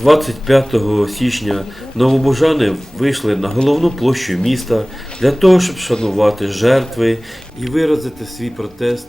25 січня новобужани вийшли на головну площу міста для того, щоб шанувати жертви і виразити свій протест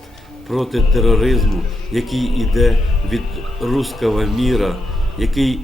проти тероризму, який іде від руского міра, який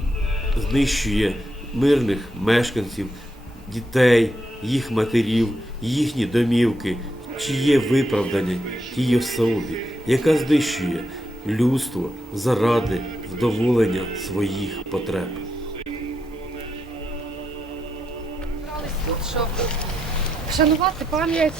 знищує мирних мешканців, дітей, їх матерів, їхні домівки, чиє виправдання тій особі, яка знищує людство заради вдоволення своїх потреб. тут, щоб вшанувати пам'ять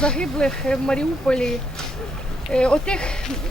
загиблих в Маріуполі, е, отих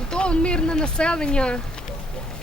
того мирне населення,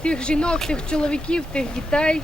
тих жінок, тих чоловіків, тих дітей.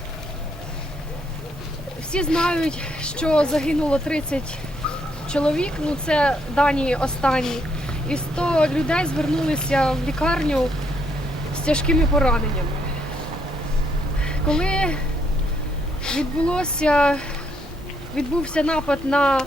Всі знають, що загинуло 30 чоловік, ну це дані останні. І 100 людей звернулися в лікарню з тяжкими пораненнями. Коли відбулося відбувся напад на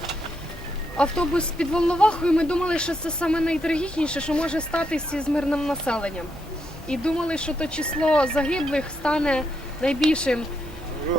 автобус під Волновахою, ми думали, що це саме найтрагічніше, що може статися з мирним населенням. І думали, що то число загиблих стане найбільшим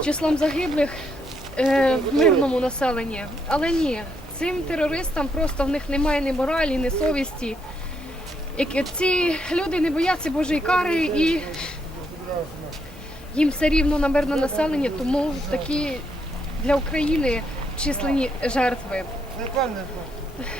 числом загиблих е, в мирному населенні. Але ні, цим терористам просто в них немає ні моралі, ні совісті. Ці люди не бояться Божої кари і їм все рівно на мирне населення, тому такі для України численні жертви.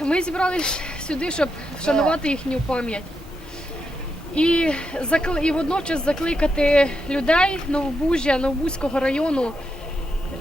Ми зібрались сюди, щоб вшанувати їхню пам'ять. І, закли... і водночас закликати людей Новобужжя, Новобузького району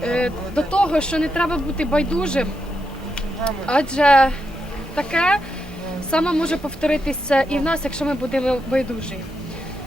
е, до того, що не треба бути байдужим, адже таке саме може повторитися і в нас, якщо ми будемо байдужі.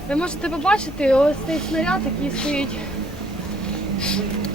Ви можете побачити ось цей снаряд, який стоїть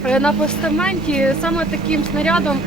е, на постаменті. Саме таким снарядом,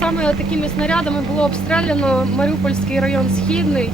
саме такими снарядами було обстріляно Маріупольський район Східний.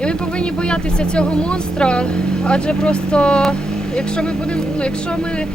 І ми повинні боятися цього монстра, адже просто, якщо ми будемо, ну, якщо ми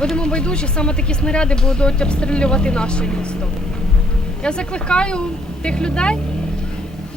будемо байдужі, саме такі снаряди будуть обстрілювати наше місто. Я закликаю тих людей,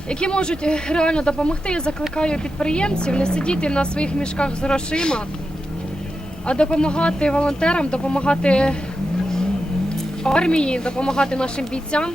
які можуть е, реально допомогти. Я закликаю підприємців не сидіти на своїх мішках з грошима, а допомагати волонтерам, допомагати армії, допомагати нашим бійцям.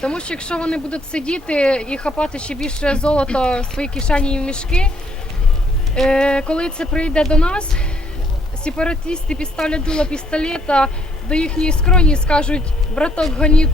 Тому що якщо вони будуть сидіти і хапати ще більше золота в свої кишені і мішки, е, коли це прийде до нас, сепаратисти підставлять дуло пістолета до їхньої скроні і скажуть, браток, гоні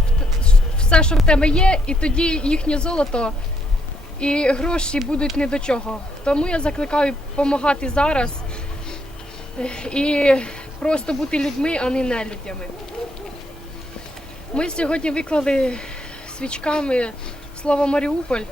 все, що в тебе є, і тоді їхнє золото і гроші будуть не до чого. Тому я закликаю допомагати зараз і просто бути людьми, а не нелюдями. Ми сьогодні виклали свічками слово Маріуполь.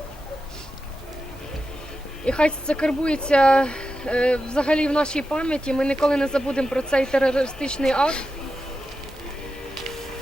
І хай це закарбується е, взагалі в нашій пам'яті. Ми ніколи не забудемо про цей терористичний акт.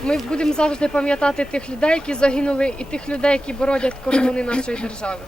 Ми будемо завжди пам'ятати тих людей, які загинули, і тих людей, які бородять кордони нашої держави.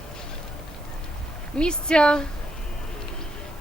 Місця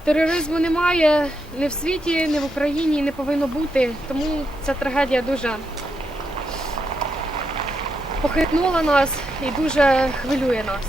тероризму немає ні в світі, ні в Україні, не повинно бути. Тому ця трагедія дуже похитнула нас і дуже хвилює нас.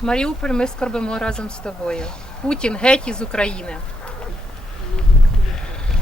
Маріуполь, ми скорбимо разом з тобою. Путін геть із України.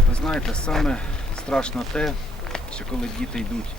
Ви знаєте, саме страшно те, що коли діти йдуть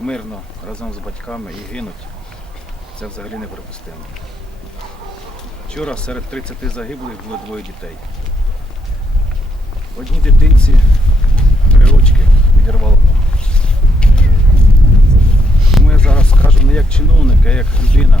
мирно разом з батьками і гинуть, це взагалі неприпустимо. Вчора серед 30 загиблих було двоє дітей. Одній дитинці три рочки відірвало ногу. Тому я зараз скажу не як чиновник, а як людина.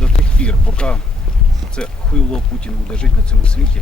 До тих пір, поки це хуйло Путін буде жити на цьому світі,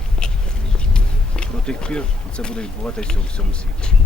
до тих пір це буде відбуватися у всьому світі.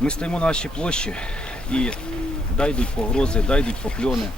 Ми стоїмо на нашій площі і дай йдуть погрози, дай йдуть покльони,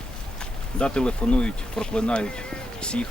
да телефонують, проклинають всіх,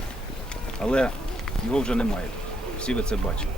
але його вже немає. Всі ви це бачите.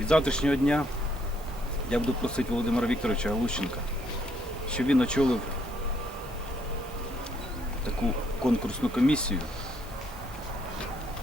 Від завтрашнього дня я буду просити Володимира Вікторовича Галущенка, щоб він очолив таку конкурсну комісію,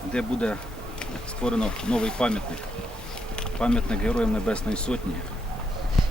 де буде створено новий пам'ятник. Пам'ятник Героям Небесної Сотні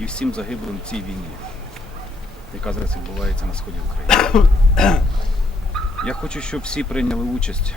і всім загиблим в цій війні, яка зараз відбувається на сході України. Я хочу, щоб всі прийняли участь,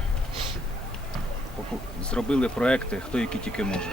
зробили проекти, хто які тільки може.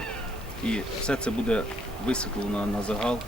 І все це буде висвітлено на загал.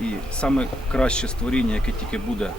І саме краще створіння, яке тільки буде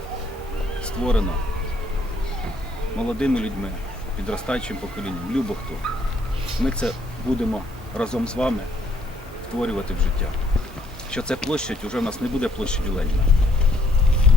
створено молодими людьми, підростаючим поколінням, любо хто. Ми це будемо разом з вами створювати в життя. Що це площадь вже в нас не буде площадю Леніна,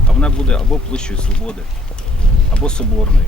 а вона буде або площею Свободи, або Соборною.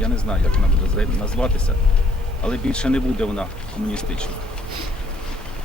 Я не знаю, як вона буде назватися, але більше не буде вона комуністична.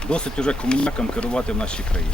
Досить уже комунякам керувати в нашій країні.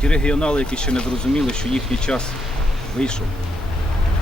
Ті регіонали, які ще не зрозуміли, що їхній час вийшов,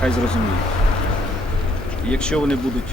хай зрозуміють. І якщо вони будуть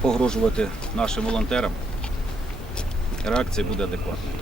погрожувати нашим волонтерам, реакція буде адекватною.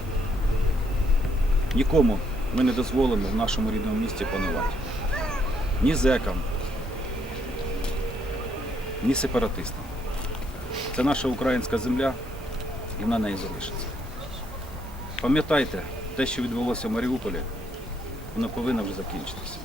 Нікому ми не дозволимо в нашому рідному місті панувати. Ні зекам, ні сепаратистам. Це наша українська земля, і вона неї залишиться. Пам'ятайте, те, що відбулося в Маріуполі, воно повинно вже закінчитися.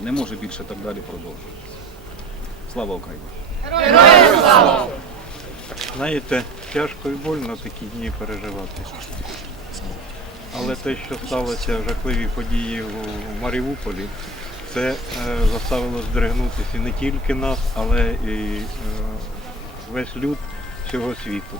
Не може більше так далі продовжуватися. Слава Україні! Знаєте, тяжко і больно такі дні переживати. Але те, що сталося жахливі події у Маріуполі, це е, заставило здригнутися не тільки нас, але і е, весь люд всього світу.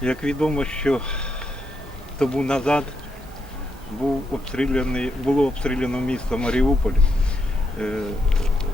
Як відомо, що добу назад був обстріляний, було обстріляно місто Маріуполь е,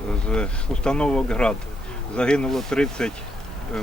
з установок ГРАД. Загинуло 30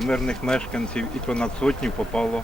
мирних мешканців і понад сотню попало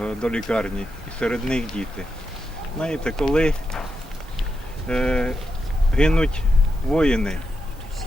е, до лікарні. І серед них діти. Знаєте, коли е, гинуть воїни,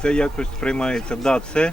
це якось сприймається. Да, це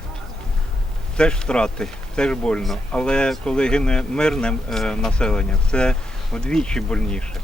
теж втрати, теж больно. Але коли гине мирне е, населення, це вдвічі больніше.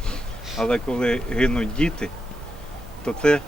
Але коли гинуть діти, то це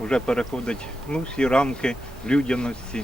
вже переходить ну, всі рамки людяності.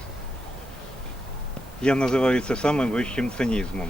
Я називаю це самим вищим цинізмом.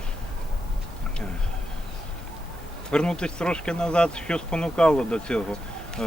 Вернутися трошки назад, що спонукало до цього, е,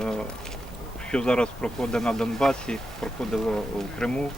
що зараз проходить на Донбасі, проходило у Криму.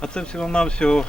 А це всього-навсього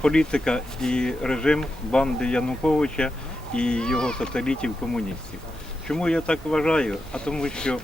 політика і режим банди Януковича і його сателітів комуністів. Чому я так вважаю? А тому що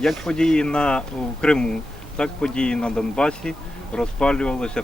як події на у Криму, так події на Донбасі розпалювалися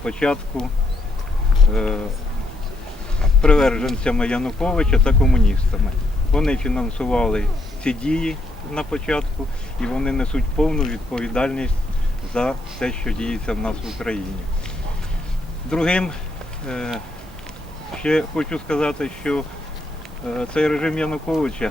спочатку е, приверженцями Януковича та комуністами. Вони фінансували ці дії на початку і вони несуть повну відповідальність за те, що діється в нас в Україні. Другим е, ще хочу сказати, що е, цей режим Януковича,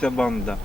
ця банда,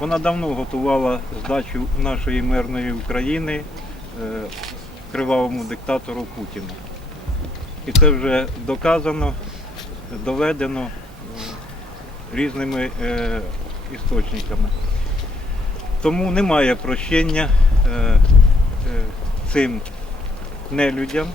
вона давно готувала здачу нашої мирної України е, кривавому диктатору Путіну. І це вже доказано, доведено е, різними е, істочниками. Тому немає прощення цим нелюдям,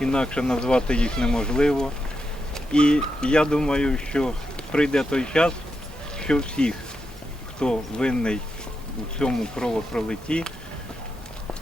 інакше назвати їх неможливо. І я думаю, що прийде той час, що всіх, хто винний у цьому кровопролитті,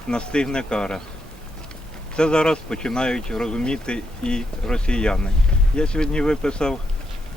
настигне кара. Це зараз починають розуміти і росіяни. Я сьогодні виписав,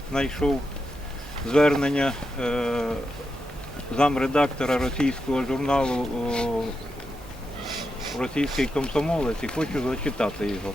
знайшов звернення е, замредактора російського журналу Російський комсомолець і хочу зачитати його.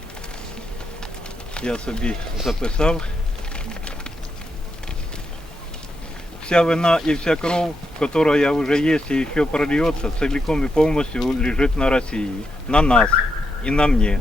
Я собі записав. Вся вина и вся кровь, которая уже есть и еще прольется, целиком и полностью лежит на России, на нас и на мне,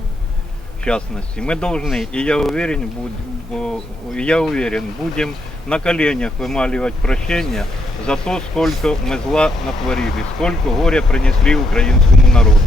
в частности. Мы должны, и я уверен, буд- бу- я уверен, будем на коленях вымаливать прощения за то, сколько мы зла натворили, сколько горя принесли украинскому народу.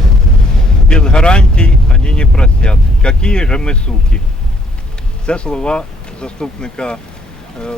Без гарантий они не простят. Какие же мы суки. Це слова заступника е,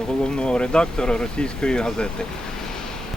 головного редактора російської газети.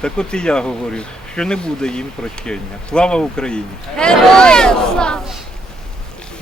Так от і я говорю, що не буде їм прощення. Слава Україні!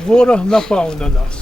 Ворог напав на нас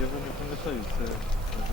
Я вже не пам'ятаю, це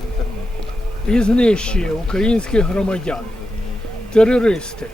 з інтернету. і знищує українських громадян. Терористи.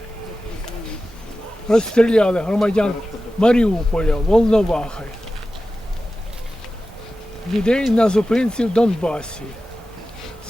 розстріляли громадян Маріуполя, Волновахи, людей на зупинці в Донбасі.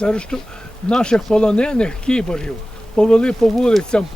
Заарешту... Наших полонених кіборгів повели по вулицям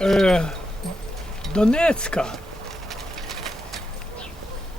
е... Донецька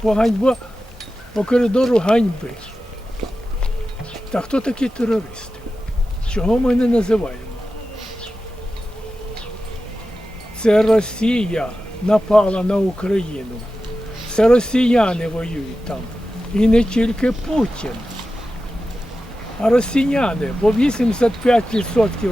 по, ганьбо... по коридору ганьби. Та хто такі терористи? Чого ми не називаємо? Це Росія напала на Україну. Це росіяни воюють там. І не тільки Путін, а росіяни. Бо 85%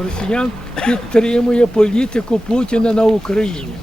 росіян підтримує політику Путіна на Україні.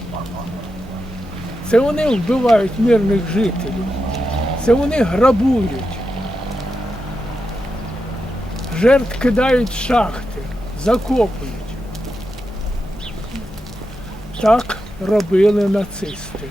Це вони вбивають мирних жителів. Це вони грабують. Жертв кидають шахти, закопують. Так робили нацисти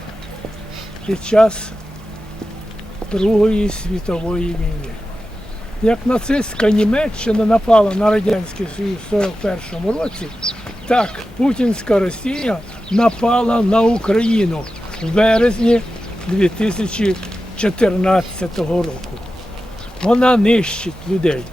під час Другої світової війни. Як нацистська Німеччина напала на Радянський Союз в 41 році, так Путінська Росія напала на Україну в березні 2014 року. Вона нищить людей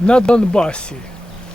на Донбасі.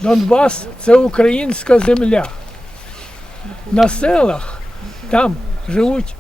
Донбас це українська земля. На селах там живуть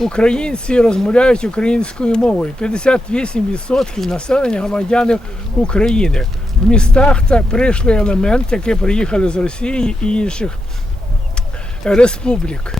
українці розмовляють українською мовою. 58% населення громадяни України. В містах це прийшли елемент, які приїхали з Росії і інших республік.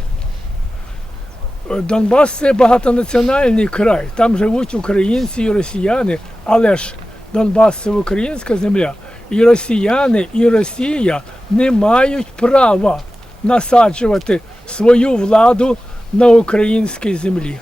Донбас це багатонаціональний край. Там живуть українці і росіяни, але ж Донбас це українська земля, і росіяни, і Росія не мають права насаджувати свою владу на українській землі.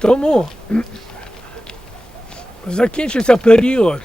Тому закінчиться період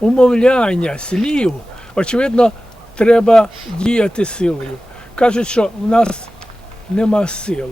умовляння слів. Очевидно, треба діяти силою. Кажуть, що в нас нема сил.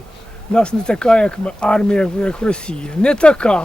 У нас не така, як армія, як в Росії. Не така,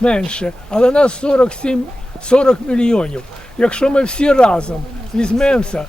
менше, але нас 47, 40 мільйонів. Якщо ми всі разом візьмемося,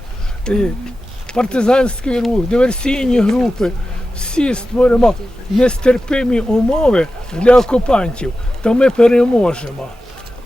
партизанський рух, диверсійні групи, всі створимо нестерпимі умови для окупантів, то ми переможемо.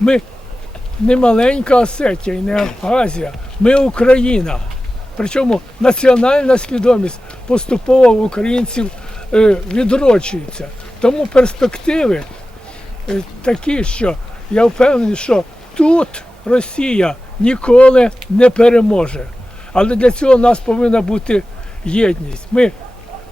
Ми не маленька Осетія і не Абхазія, ми Україна. Причому національна свідомість поступово в українців е, відроджується. Тому перспективи е, такі, що я впевнений, що тут Росія ніколи не переможе. Але для цього в нас повинна бути єдність. Ми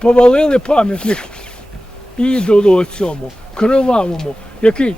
повалили пам'ятник ідолу цьому, кровавому, який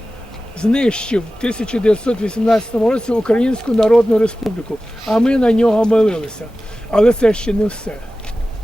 знищив в 1918 році Українську Народну Республіку, а ми на нього молилися. Але це ще не все.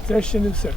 Це ще не все.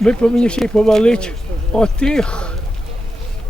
Ми повинні ще й повалити отих,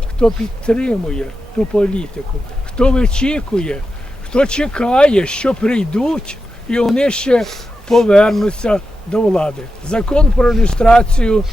хто підтримує ту політику, хто вичікує, хто чекає, що прийдуть, і вони ще повернуться до влади. Закон про люстрацію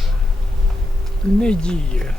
не діє.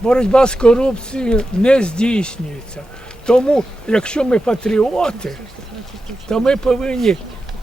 Боротьба з корупцією не здійснюється. Тому, якщо ми патріоти, то ми повинні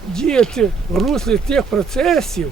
діяти в руслі тих процесів,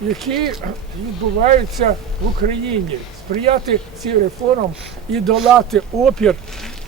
які відбуваються в Україні, сприяти цим реформам і долати опір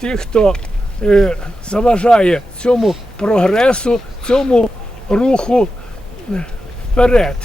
тих, хто заважає цьому прогресу, цьому руху е, вперед.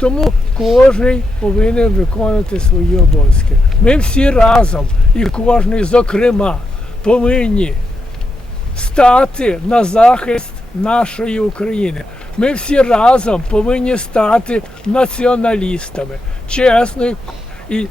Тому кожен повинен виконувати свої обов'язки. Ми всі разом і кожен, зокрема, повинні стати на захист нашої України. Ми всі разом повинні стати націоналістами. Чесно і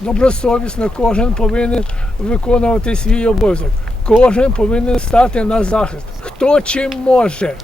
добросовісно кожен повинен виконувати свій обов'язок. Кожен повинен стати на захист. Хто чим може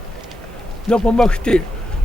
допомогти.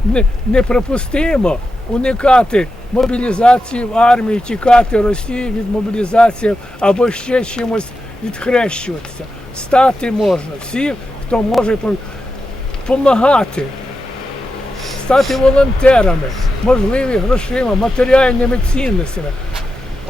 Не, неприпустимо уникати мобілізації в армії, тікати Росії від мобілізації або ще чимось відхрещуватися. Стати можна. Всі, хто може допомагати, стати волонтерами, можливі грошима, матеріальними цінностями.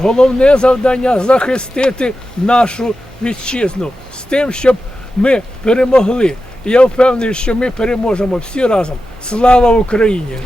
Головне завдання захистити нашу вітчизну з тим, щоб ми перемогли. І я впевнений, що ми переможемо всі разом. Слава Україні!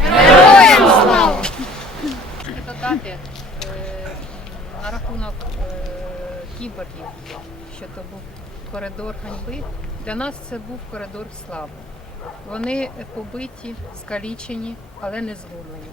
І додати е, на рахунок е, кіборгів, що то був коридор ганьби. Для нас це був коридор слави. Вони побиті, скалічені, але не зломлені.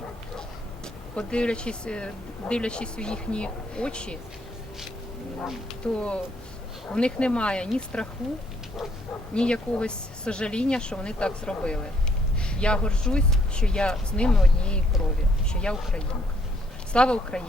Подивлячись, е, дивлячись у їхні очі, то в них немає ні страху, ні якогось сожаління, що вони так зробили. Я горжусь, що я з ними однієї крові, що я українка. Слава Україні!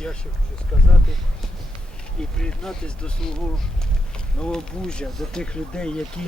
Я ще хочу сказати і приєднатися до свого новобужжя, до тих людей, які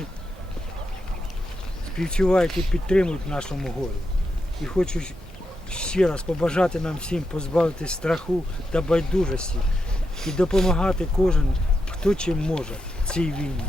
співчувають і підтримують нашому горі. І хочу ще раз побажати нам всім позбавитись страху та байдужості і допомагати кожен, хто чим може цій війні.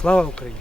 Слава Україні!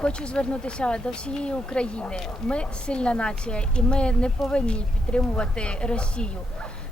Хочу звернутися до всієї України. Ми сильна нація, і ми не повинні підтримувати Росію.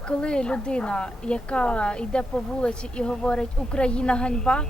Коли людина, яка йде по вулиці і говорить Україна ганьба,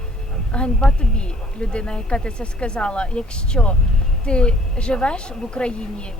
ганьба тобі, людина, яка ти це сказала. Якщо ти живеш в Україні,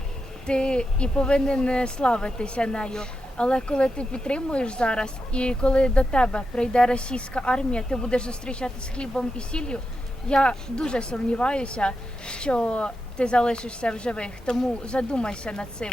ти і повинен славитися нею. Але коли ти підтримуєш зараз, і коли до тебе прийде російська армія, ти будеш зустрічати з хлібом і сіллю. Я дуже сумніваюся, що ти залишишся в живих, тому задумайся над цим.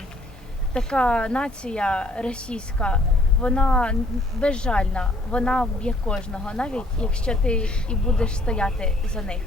Така нація російська, вона безжальна, вона вб'є кожного, навіть якщо ти і будеш стояти за них.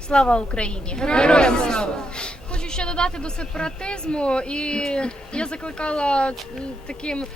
Слава Україні! Героям слава! Хочу ще додати до сепаратизму, і я закликала таким,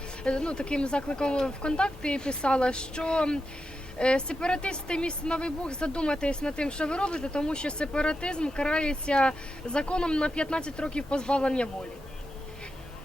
ну, таким закликом ВКонтакті писала, що е, сепаратисти місто Новий Буг задумайтесь над тим, що ви робите, тому що сепаратизм карається законом на 15 років позбавлення волі.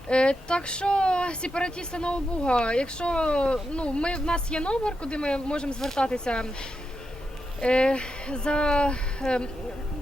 Е, Так що сепаратісти Нового Буга, якщо ну, ми, в нас є номер, куди ми можемо звертатися за, е,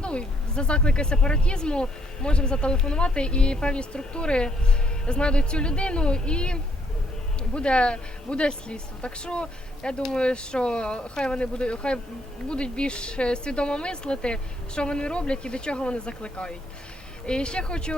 ну, за заклики сепаратізму, можемо зателефонувати і певні структури знайдуть цю людину і буде, буде слідство. Так що я думаю, що хай вони будуть, хай будуть більш е, свідомо мислити, що вони роблять і до чого вони закликають. І ще хочу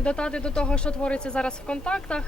додати до того, що твориться зараз в контактах.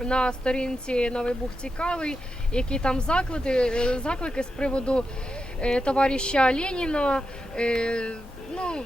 На сторінці Новий вибух цікавий, які там заклади, е, заклики з приводу е, товариша Леніна. Е, ну,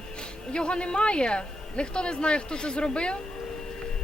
його немає, ніхто не знає, хто це зробив.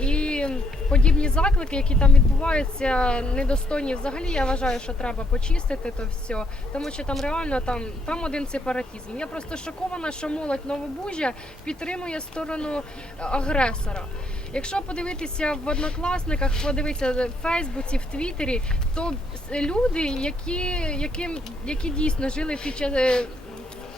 І подібні заклики, які там відбуваються, недостойні взагалі. Я вважаю, що треба почистити то все, тому що там реально там, там один сепаратізм. Я просто шокована, що молодь Новобужжя підтримує сторону агресора. Якщо подивитися в однокласниках, подивитися в Фейсбуці, в Твіттері, то люди, які, яким, які дійсно жили під час.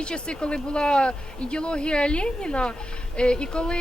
Ті часи, коли була ідеологія Леніна, е, і коли,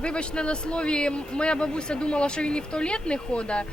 вибачте на слові, моя бабуся думала, що він і в туалет не ходить,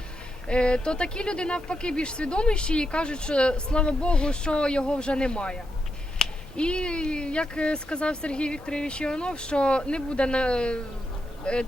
е, то такі люди навпаки більш свідоміші і кажуть, що слава Богу, що його вже немає. І як е, сказав Сергій Вікторович Іванов, що не буде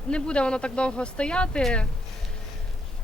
не буде воно так довго стояти.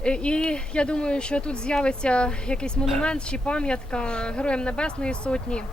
І я думаю, що тут з'явиться якийсь монумент чи пам'ятка Героям Небесної Сотні,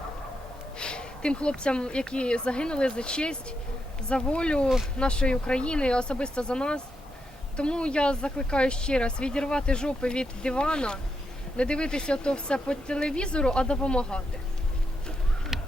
тим хлопцям, які загинули за честь, за волю нашої України, особисто за нас. Тому я закликаю ще раз відірвати жопи від дивана, не дивитися то все по телевізору, а допомагати.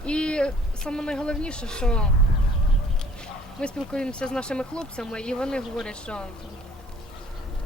І саме найголовніше, що ми спілкуємося з нашими хлопцями, і вони говорять, що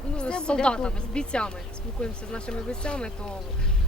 ну, з солдатами, з бійцями спілкуємося з нашими бійцями, то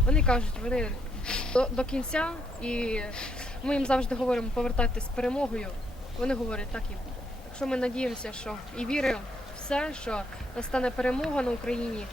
вони кажуть, вони до, до кінця, і ми їм завжди говоримо повертатись з перемогою. Вони говорять, так і буде. Що ми надіємося, що і віримо в все, що настане перемога на Україні.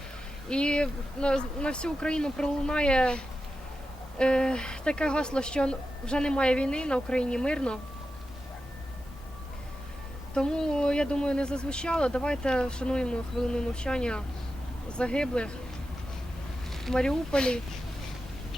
І на, на всю Україну пролунає е, таке гасло, що вже немає війни на Україні мирно. Тому я думаю, не зазвучало. Давайте вшануємо хвилину мовчання загиблих в Маріуполі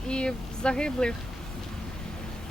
і загиблих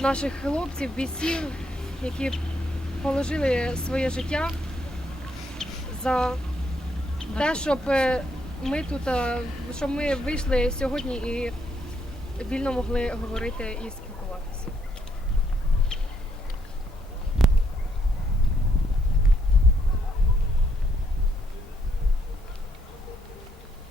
наших хлопців, бійців, які положили своє життя за те, щоб е, ми тут, е, щоб ми вийшли сьогодні і вільно могли говорити і спілкуватися.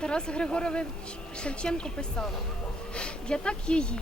Тарас Григорович Шевченко писав: Я так її,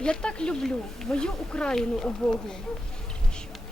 я так люблю мою Україну убогу,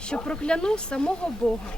що прокляну самого Бога,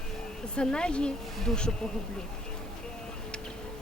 за неї душу погублю.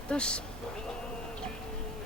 Тож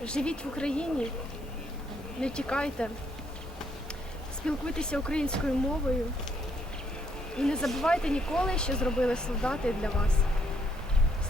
живіть в Україні, не тікайте, спілкуйтеся українською мовою і не забувайте ніколи, що зробили солдати для вас.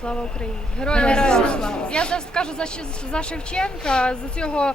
Слава Україні! Героям слава! Я зараз скажу за, за Шевченка, за цього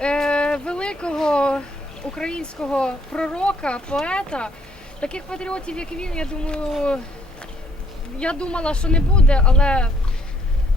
е, великого українського пророка, поета. Таких патріотів, як він, я думаю, я думала, що не буде, але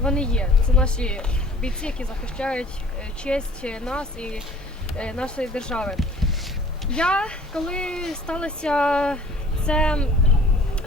вони є. Це наші бійці, які захищають е, честь нас і е, нашої держави. Я, коли сталося це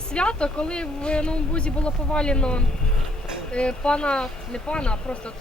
свято, коли в Новому Бузі було повалено е, пана, не пана, а просто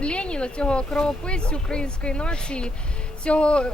Леніна, цього кровописцю української нації, цього,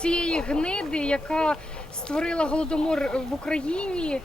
цієї гниди, яка створила голодомор в Україні.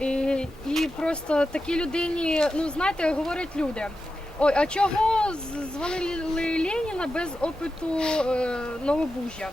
І, і просто такій людині, ну знаєте, говорять люди. Ой, а чого звалили Леніна без опиту е, Новобужжя?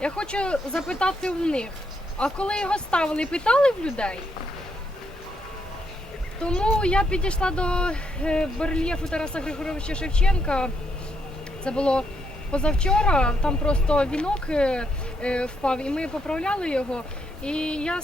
Я хочу запитати в них, а коли його ставили, питали в людей? Тому я підійшла до е, барельєфу Тараса Григоровича Шевченка. Це було позавчора, там просто вінок е, е, впав, і ми поправляли його. І я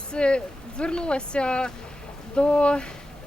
звернулася до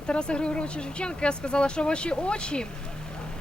Тараса Григоровича Шевченка, я сказала, що ваші очі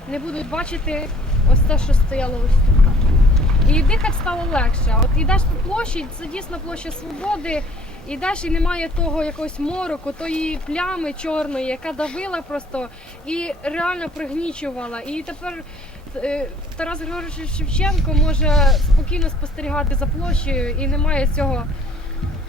не будуть бачити ось те, що стояло ось тут. І дихати стало легше. От ідеш по площі, це дійсно площа свободи. Ідеш і немає того якогось мороку, тої плями чорної, яка давила просто і реально пригнічувала. І тепер е, Тарас Григорович Шевченко може спокійно спостерігати за площею і немає цього.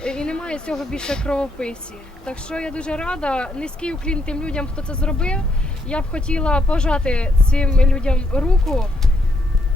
І немає цього більше кровописі. Так що я дуже рада. Низький уклін тим людям, хто це зробив. Я б хотіла пожати цим людям руку.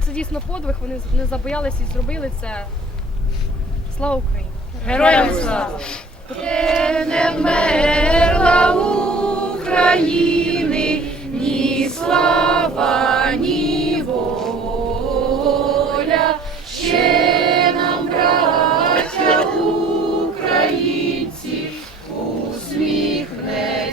Це дійсно подвиг, вони не забоялися і зробили це. Слава Україні! Героям слава! Не вмерла України ні слава, ні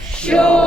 Show.